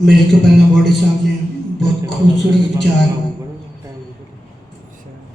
मेरे तो पहला बॉडी साहब ने बहुत खूबसूरत विचार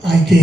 ਅੱਜ ਦੇ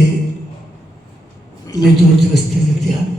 ਮਜ਼ਦੂਰ ਦਿਵਸ ਤੇ ਦਿੱਤੇ ਹਨ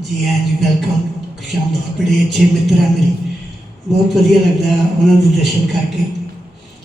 ਜੀ ਹਾਂ ਜੀ ਵੈਲਕਮ ਸ਼ਾਮ ਬੜੇ ਅੱਛੇ ਮਿੱਤਰ ਆ ਮੇਰੇ ਬਹੁਤ ਵਧੀਆ ਲੱਗਦਾ ਹੈ ਉਹਨਾਂ ਦੇ ਦਰਸ਼ਨ ਕਰਕੇ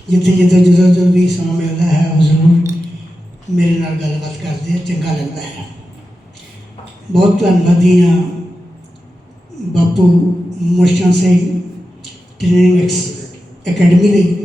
ਜਿੱਥੇ ਜਿੱਥੇ ਜਦੋਂ ਜਦੋਂ ਵੀ ਸਮਾਂ ਮਿਲਦਾ ਹੈ ਉਹ ਜ਼ਰੂਰ ਮੇਰੇ ਨਾਲ ਗੱਲਬਾਤ ਕਰਦੇ ਆ ਚੰਗਾ ਲੱਗਦਾ ਹੈ ਬਹੁਤ ਧੰਨਵਾਦੀ ਹਾਂ Bapu Murshad Singh training ex- academy ਲਈ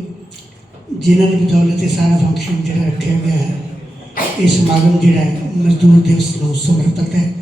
ਜਿਨ੍ਹਾਂ ਦੀ ਬਦੌਲਤ ਇਹ ਸਾਰਾ ਫੰਕਸ਼ਨ ਜਿਹੜਾ ਰੱਖਿਆ ਗਿਆ ਹੈ, ਇਹ ਸਮਾਗਮ ਜਿਹੜਾ ਹੈ, ਮਜ਼ਦੂਰ ਦਿਵਸ ਨੂੰ ਸਮਰਪਿਤ ਹੈ।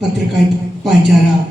ਪੱਤਰਕਾਰ ਭਾਈਚਾਰਾ,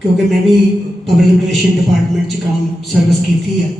ਕਿਉਂਕਿ ਮੈਂ ਵੀ ਪਬਲਿਕ ਰਿਲੇਸ਼ਨ ਡਿਪਾਰਟਮੈਂਟ 'ਚ ਕੰਮ ਸਰਵਿਸ ਕੀਤੀ ਹੈ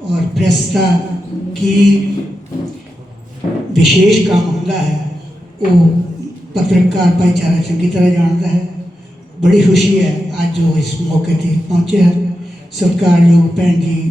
ਔਰ ਪ੍ਰੈਸ ਦਾ ਕੀ ਵਿਸ਼ੇਸ਼ ਕੰਮ ਹੁੰਦਾ ਹੈ, ਉਹ ਪੱਤਰਕਾਰ ਭਾਈਚਾਰਾ ਚੰਗੀ ਤਰ੍ਹਾਂ ਜਾਣਦਾ ਹੈ। ਬੜੀ ਖੁਸ਼ੀ ਹੈ ਅੱਜ ਉਹ ਇਸ ਮੌਕੇ ਤੇ ਪਹੁੰਚੇ ਹਨ। ਸਤਿਕਾਰਯੋਗ ਭੈਣ ਜੀ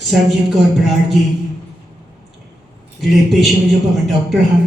ਸਰਜੀਤ ਕੌਰ ਬਰਾੜ ਜੀ, ਜਿਹੜੇ ਪੇਸ਼ੇ ਵਜੋਂ ਭਾਵੇਂ ਡਾਕਟਰ ਹਨ,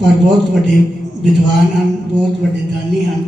ਪਰ ਬਹੁਤ ਵੱਡੇ ਵਿਦਵਾਨ ਹਨ, ਬਹੁਤ ਵੱਡੇ ਦਾਨੀ ਹਨ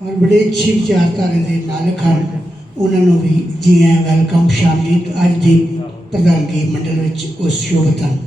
ਔਰ ਬੜੇ ਅੱਛੀ ਵਿਚਾਰਧਾਰਾ ਦੇ ਮਾਲਕ ਹਨ। ਉਹਨਾਂ ਨੂੰ ਵੀ ਜੀ ਆਇਆਂ ਵੈਲਕਮ। ਸ਼ਾਮਿਲ ਅੱਜ ਦੀ ਪ੍ਰਧਾਨਗੀ ਮੰਡਲ ਵਿੱਚ ਉਸ ਸ਼ੋਭਤ ਹਨ।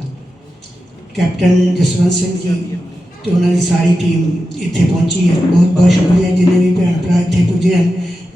ਕੈਪਟਨ ਜਸਵੰਤ ਸਿੰਘ ਜੀ ਤੇ ਉਹਨਾਂ ਦੀ ਸਾਰੀ ਟੀਮ ਇੱਥੇ ਪਹੁੰਚੀ ਹੈ। ਬਹੁਤ ਬਹੁਤ ਸ਼ੁਕਰੀਆ।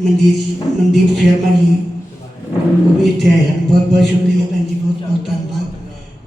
ਮਨਦੀਪ ਮਨਦੀਪ ਸ਼ਰਮਾ ਜੀ ਉਹ ਵੀ ਇੱਥੇ ਆਏ ਹਨ। ਬਹੁਤ ਬਹੁਤ ਸ਼ੁਕਰੀਆ ਭੈਣ ਜੀ, ਬਹੁਤ ਬਹੁਤ ਧੰਨਵਾਦ।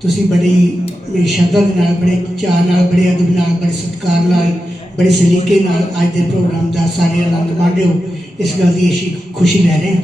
ਤੁਸੀਂ ਬੜੀ ਸ਼ਰਧਾ ਦੇ ਨਾਲ, ਬੜੇ ਚਾਅ ਨਾਲ, ਬੜੇ ਅਦਬ ਨਾਲ, ਬੜੇ ਸਤਿਕਾਰ ਨਾਲ, ਬੜੇ ਸਲੀਕੇ ਨਾਲ ਅੱਜ ਦੇ ਪ੍ਰੋਗਰਾਮ ਦਾ ਸਾਰੇ ਆਨੰਦ ਮਾਣਿਓ ਇਸ ਗੱਲ ਦੀ ਅਸੀਂ ਖੁਸ਼ੀ ਲੈ ਰਹੇ ਹਾਂ।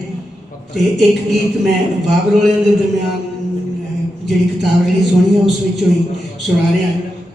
ਤੇ ਇੱਕ ਗੀਤ ਮੈਂ ਬਾਬਰ ਵਾਲਿਆਂ ਦੇ ਦਰਮਿਆਨ ਜਿਹੜੀ ਕਿਤਾਬ ਰਿਲੀਜ਼ ਸੋਹਣੀ ਹੈ ਉਸ ਵਿੱਚੋਂ ਹੀ ਸੁਣਾ ਰਿਹਾ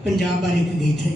ਪੰਜਾਬ ਬਾਰੇ ਇੱਕ ਗੀਤ ਹੈ।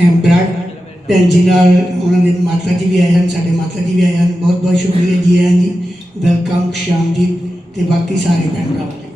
ਐਮਬਰਾਡ ਭੈਣ ਜੀ ਨਾਲ ਉਹਨਾਂ ਦੇ ਮਾਤਾ ਜੀ ਵੀ ਆਏ ਹਨ ਸਾਡੇ ਮਾਤਾ ਜੀ ਵੀ ਆਏ ਹਨ ਬਹੁਤ ਬਹੁਤ ਸ਼ੁਕਰੀਆ ਜੀ ਆਇਆਂ ਜੀ ਵੈਲਕਮ ਸ਼ਾਮਦੀਪ ਤੇ ਬਾਕੀ ਸਾਰੇ ਭੈਣ ਭਰਾਵਾਂ ਲਈ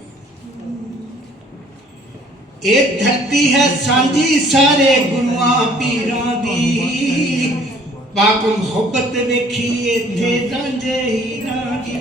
ਇਹ ਧਰਤੀ ਹੈ ਸਾਂਝੀ ਸਾਰੇ ਗੁਰੂਆਂ ਪੀਰਾਂ ਦੀ ਪਾਕ ਮੁਹੱਬਤ ਵੇਖੀ ਇੱਥੇ ਰਾਂਝੇ ਹੀਰਾਂ ਦੀ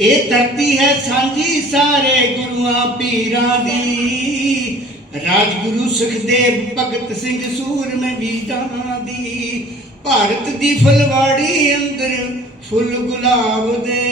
ਇਹ ਧਰਤੀ ਹੈ ਸਾਂਝੀ ਸਾਰੇ ਗੁਰੂਆਂ ਪੀਰਾਂ ਦੀ ਰਾਜਗੁਰੂ ਸੁਖਦੇਵ ਭਗਤ ਸਿੰਘ ਸੂਰਮੇ ਵੀਰਾਂ ਦੀ। ਭਾਰਤ ਦੀ ਫੁਲਵਾੜੀ ਅੰਦਰ ਫੁੱਲ ਗੁਲਾਬ ਦੇ।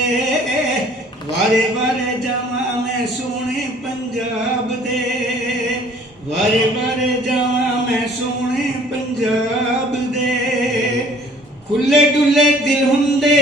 ਵਾਰੇ ਵਾਰੇ ਜਾਵਾਂ ਮੈਂ ਸੋਹਣੇ ਪੰਜਾਬ ਦੇ। ਵਾਰੇ ਵਾਰੇ ਜਾਵਾਂ ਮੈਂ ਸੋਹਣੇ ਪੰਜਾਬ ਦੇ। ਖੁੱਲੇ ਡੁੱਲੇ ਦਿਲ ਹੁੰਦੇ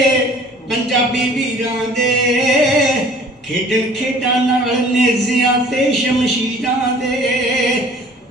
ਪੰਜਾਬੀ ਵੀਰਾਂ ਦੇ। ਖੇਡਣ ਖੇਡਾਂ ਨਾਲ ਨੇਜ਼ਿਆਂ ਤੇ ਸ਼ਮਸ਼ੀਰਾਂ ਦੇ,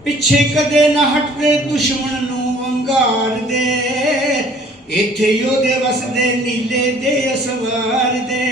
ਪਿੱਛੇ ਕਦੇ ਨਾ ਹਟਦੇ ਦੁਸ਼ਮਣ ਨੂੰ ਵੰਗਾਰਦੇ ਇੱਥੇ ਯੋਧੇ ਵਸਦੇ ਨੀਲੇ ਦੇ ਅਸਵਾਰ ਦੇ,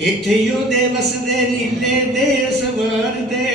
ਇੱਥੇ ਯੋਧੇ ਵਸਦੇ ਨੀਲੇ ਦੇ ਅਸਵਾਰ ਦੇ।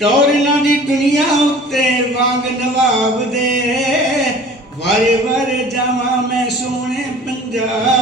ਟੌਰਨਾਂ ਦੀ ਦੁਨੀਆ ਉੱਤੇ ਵਾਂਗ ਨਵਾਬ ਦੇ, ਵਾਰੇ ਵਾਰੇ ਜਾਵਾਂ ਮੈਂ ਸੋਹਣੇ ਪੰਜਾਬ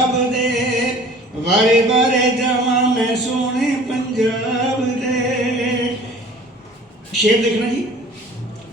ਸ਼ੇਰ ਦੇਖਣਾ ਜੀ।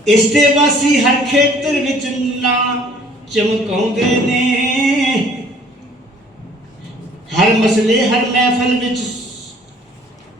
ਇਸ ਦੇ ਵਾਸੀ ਹਰ ਖੇਤਰ ਵਿੱਚ ਨਾ ਚਮਕਾਉਂਦੇ ਨੇ। ਹਰ ਮਸਲੇ, ਹਰ ਮਹਿਫਲ ਵਿੱਚ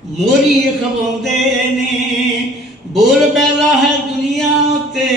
ਮੋਰੀ ਖਵਾਉਂਦੇ ਨੇ। ਬੋਲ ਪੈਦਾ ਹੈ ਦੁਨੀਆ ਉੱਤੇ,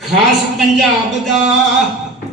ਖਾਸ ਪੰਜਾਬ ਦਾ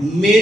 ਮੇ,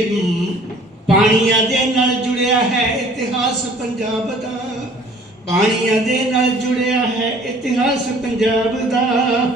ਪਾਣੀਆਂ ਦੇ ਨਾਲ ਜੁੜਿਆ ਹੈ ਇਤਿਹਾਸ ਪੰਜਾਬ ਦਾ। ਪਾਣੀਆਂ ਦੇ ਨਾਲ ਜੁੜਿਆ ਹੈ ਇਤਿਹਾਸ ਪੰਜਾਬ ਦਾ।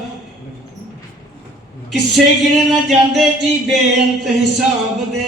ਕਿੱਸੇ ਗਿਣੇ ਨਾ ਜਾਂਦੇ ਜੀ ਬੇਅੰਤ ਹਿਸਾਬ ਦੇ।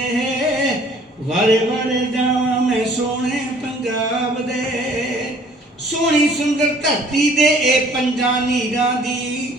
ਵਾਰੇ ਵਾਰੇ ਜਾਵਾਂ ਮੈਂ ਸੋਹਣੇ ਪੰਜਾਬ ਦੇ। ਸੋਹਣੀ ਸੁੰਦਰ ਧਰਤੀ ਦੇ ਇਹ ਪੰਜਾਂ ਨੀਰਾਂ ਦੀ।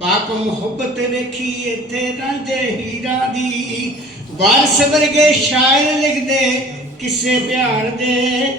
ਪਾਕ ਮੁਹੱਬਤ ਵੇਖੀ ਇੱਥੇ ਰਾਂਝੇ ਹੀਰਾਂ ਦੀ। ਵਾਰਸ ਵਰਗੇ ਸ਼ਾਇਰ ਲਿਖਦੇ, ਕਿਸੇ ਪਿਆਰ ਦੇ।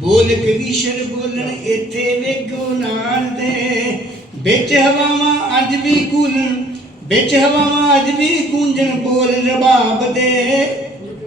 ਬੋਲ ਕਵੀਸ਼ਰ ਬੋਲਣ, ਇੱਥੇ ਵੇਗੋ ਨਾਲ ਦੇ। ਵਿੱਚ ਹਵਾਵਾਂ ਅੱਜ ਵੀ ਗੂੰਜਣ ਵਿੱਚ ਹਵਾਵਾਂ ਅੱਜ ਵੀ ਗੂੰਜਣ ਬੋਲ ਰਬਾਬ ਦੇ।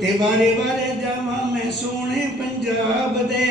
ਤੇ ਵਾਰੇ ਵਾਰੇ ਜਾਵਾਂ ਮੈਂ ਸੋਹਣੇ ਪੰਜਾਬ ਦੇ।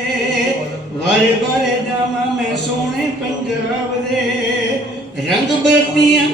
ਵਾਰੇ ਵਾਰੇ ਜਾਵਾਂ ਮੈਂ ਸੋਹਣੇ ਪੰਜਾਬ ਦੇ। ਰੰਗ ਬਰੰਗੀਆਂ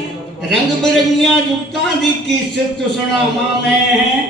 ਰੰਗ ਬਰੰਗੀਆਂ ਜੁੱਤਾਂ ਦੀ ਕਿਸਤ ਸੁਣਾਵਾਂ ਮੈਂ।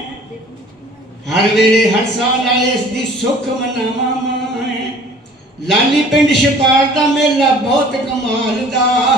ਹਰ ਵੇਲੇ ਹਰ ਸਾਲ ਆਏ ਇਸ ਦੀ ਸੁੱਖ ਮਨਾਵਾਂ ਮੈਂ। ਲਾਲੀ ਪਿੰਡ ਛਪਾਰ ਦਾ ਮੇਲਾ ਬਹੁਤ ਕਮਾਲ ਦਾ।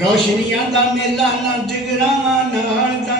ਰੋਸ਼ਨੀਆਂ ਦਾ ਮੇਲਾ ਨਾ ਜਗਰਾਵਾਂ ਨਾਲ ਦਾ।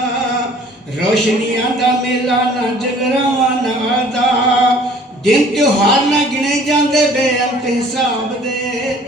ਰੋਸ਼ਨੀਆਂ ਦਾ ਮੇਲਾ ਨਾ ਜਗਰਾਵਾਂ ਨਾਲ ਦਾ। ਦਿਨ ਤਿਉਹਾਰ ਨਾ ਗਿਣੇ ਜਾਂਦੇ ਬੇਅੰਤ ਹਿਸਾਬ ਦੇ।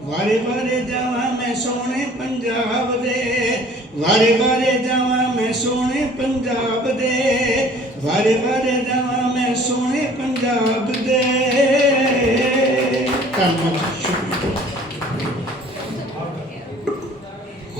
ਵਾਰੇ ਵਾਰੇ ਜਾਵਾਂ ਮੈਂ ਸੋਹਣੇ ਪੰਜਾਬ ਦੇ। ਵਾਰੇ ਵਾਰੇ ਜਾਵਾਂ ਮੈਂ ਸੋਹਣੇ ਪੰਜਾਬ ਦੇ। ਵਾਰੇ ਵਾਰੇ ਜਾਵਾਂ ਮੈਂ ਸੋਹਣੇ ਪੰਜਾਬ ਦੇ।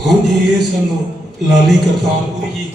ਹਾਂਜੀ, ਇਹ ਸਨ ਲਾਲੀ ਕਰਤਾਰਪੁਰ ਜੀ,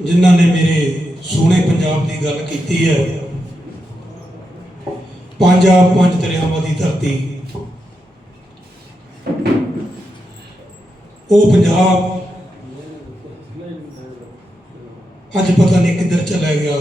ਜਿਨ੍ਹਾਂ ਨੇ ਮੇਰੇ ਸੋਹਣੇ ਪੰਜਾਬ ਦੀ ਗੱਲ ਕੀਤੀ ਹੈ। ਪੰਜਾਬ ਪੰਜ ਦਰਿਆਵਾਂ ਦੀ ਧਰਤੀ। ਉਹ ਪੰਜਾਬ ਅੱਜ ਪਤਾ ਨਹੀਂ ਕਿੱਧਰ ਚਲਾ ਗਿਆ,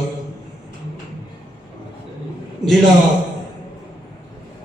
ਜਿਹੜਾ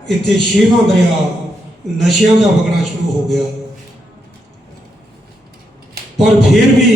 ਇੱਥੇ ਛੇਵਾਂ ਦਰਿਆ ਨਸ਼ਿਆਂ ਦਾ ਵਗਣਾ ਸ਼ੁਰੂ ਹੋ ਗਿਆ। ਪਰ ਫਿਰ ਵੀ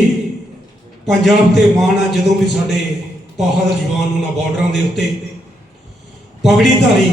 ਪੰਜਾਬ ਤੇ ਮਾਣ ਆ ਜਦੋਂ ਵੀ ਸਾਡੇ ਬਹਾਦਰ ਜਵਾਨ ਉਹਨਾਂ ਬਾਰਡਰਾਂ ਦੇ ਉੱਤੇ ਪਗੜੀ ਧਾਰੀ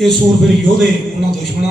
ਇਹ ਸੂਰਬੀਰ ਯੋਧੇ, ਉਹਨਾਂ ਦੁਸ਼ਮਣਾਂ